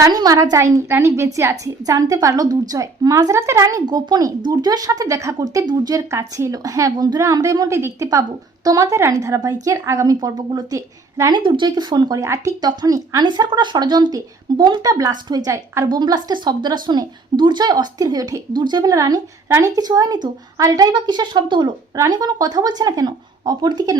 রানী মারা যায়নি, রানী বেঁচে আছে, জানতে পারল দুর্জয়। মাঝরাতে রানী গোপনে দুর্জয়ের সাথে দেখা করতে দুর্জয়ের কাছে এলো। হ্যাঁ বন্ধুরা, আমরা এমনটাই দেখতে পাবো তোমাদের রানী ধারাবাহিকের আগামী পর্বগুলোতে। রানী দুর্জয়কে ফোন করে, আর ঠিক তখনই আনিসার করা ষড়যন্ত্রে বোমটা ব্লাস্ট হয়ে যায়। আর বোম ব্লাস্টের শব্দটা শুনে দুর্জয় অস্থির হয়ে ওঠে। দুর্জয় বলে, রানী রানী কিছু হয়নি তো? আর এটাই বা কিসের শব্দ হলো? রানী কোনো কথা বলছে না কেন? অপরদিকে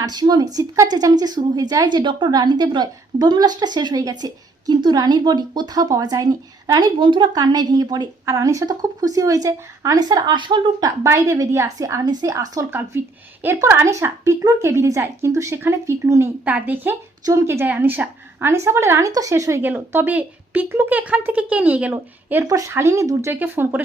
নার্সিংহোমে চিৎকার চেঁচামেচি শুরু হয়ে যায় যে, ডক্টর রানীদেব রয়, বোম ব্লাস্টটা শেষ হয়ে গেছে। কিন্তু রানীর বডি কোথাও পাওয়া যায়নি। রানীর বন্ধুরা কান্নায় ভেঙে পড়ে আর আনিসা তো খুব খুশি হয়ে যায় আনিসার আসল রূপটা বাইরে বেরিয়ে আসে আনিসে আসল কালফিট এরপর আনিসা পিকলুর কেবিনে যায়, কিন্তু সেখানে পিকলু নেই। তা দেখে চমকে যায় আনিসা আনিসা বলে, রানী তো শেষ হয়ে গেল। তবে পিকলুকে এখান থেকে কে নিয়ে গেল? এরপর শালিনী দুর্জয়কে ফোন করে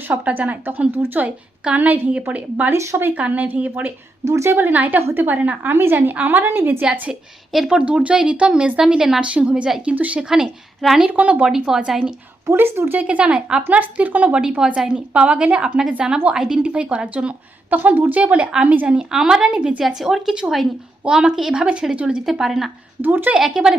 সবটা জানায়। তখন দুর্জয় কান্নায় ভেঙে পড়ে। বাড়ির সবাই কান্নায় ভেঙে পড়ে। দুর্জয় বলে, না, এটা হতে পারে না। আমি জানি, আমার রানী বেঁচে আছে। এরপর দুর্জয় রিতম মেজদা মিলে নার্সিংহোমে যায়। কিন্তু সেখানে রানীর কোনো বডি পাওয়া যায়নি। পুলিশ দুর্জয়কে জানায়, আপনার স্ত্রীর কোনো বডি পাওয়া যায়নি। পাওয়া গেলে আপনাকে জানাব আইডেন্টিফাই করার জন্য। তখন দুর্জয় বলে, আমি জানি, আমার রানী বেঁচে আছে, ওর কিছু হয়নি। ও আমাকে এভাবে ছেড়ে চলে যেতে পারে না। দুর্জয় একেবারে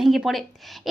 ভেঙে পড়ে।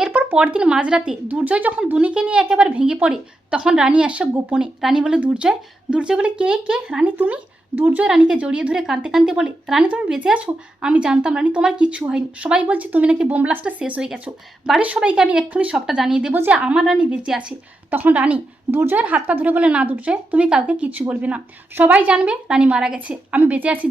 এরপর পরদিন মাঝরাতে দুর্জয় যখন দুনিকে নিয়ে একেবারে ভেঙে পড়ে, তখন রানী আসে গোপনে। রানী বলে, দুর্জয় দুর্জয় বলে, কে কে? রানী তুমি? দুর্জয় রানীকে জড়িয়ে ধরে কাঁদতে কাঁদতে বলে, রানী, তুমি বেঁচে আছো? আমি জানতাম, রানী, তোমার কিচ্ছু হয়নি। সবাই বলছে, তুমি নাকি বোম ব্লাস্টটা শেষ হয়ে গেছো। বাড়ির সবাইকে আমি এক্ষুনি সবটা জানিয়ে দেবো যে আমার রানী বেঁচে আছে। তখন রানী, দুর্জয়ের হাতটা ধরে বলে, না দুর্জয়, তুমি কাউকে কিচ্ছু বলবে না। সবাই জানবে রানী মারা গেছে। আমি বেঁচে আছি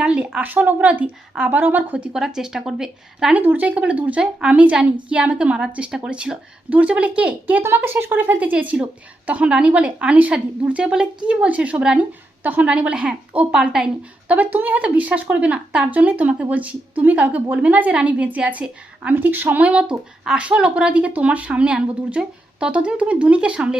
জানলে আসল অপরাধী আবারও আমার ক্ষতি করার চেষ্টা করবে। রানী দুর্জয়কে বলে, দুর্জয়, আমি জানি কে আমাকে মারার চেষ্টা করেছিল। দুর্জয় বলে, কে? কে তোমাকে শেষ করে ফেলতে চেয়েছিল? তখন রানী বলে আনিসাদি দুর্জয় বলে, কি বলছে সব রানী? তখন রানী বলে হ্যাঁ ও পাল্টায়নি। তবে তুমি হয়তো বিশ্বাস করবে না, তার জন্যই তোমাকে বলছি। তুমি কাউকে বলবে না যে রানী বেঁচে আছে। আমি ঠিক সময় মতো আসল অপরাধীকে তোমার সামনে আনব দুর্জয়। ততদিন তুমি দুনিকে সামলে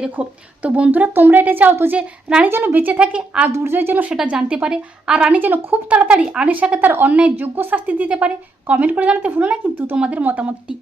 রেখো। তো বন্ধুরা, তোমরা এটা চাও তো যে রানী যেন বেঁচে থাকে আর দুর্জয় যেন সেটা জানতে পারে আর রানী যেন খুব তাড়াতাড়ি আনিশাকে তার অন্যায় যোগ্য শাস্তি দিতে পারে। কমেন্ট করে জানাতে ভুলো না কিন্তু তোমাদের মতামতটি।